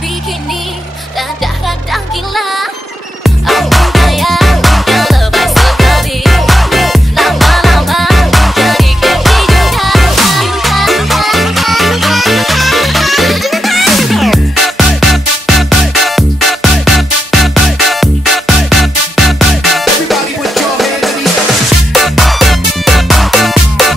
bikini Dadah-dadah gila.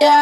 yeah.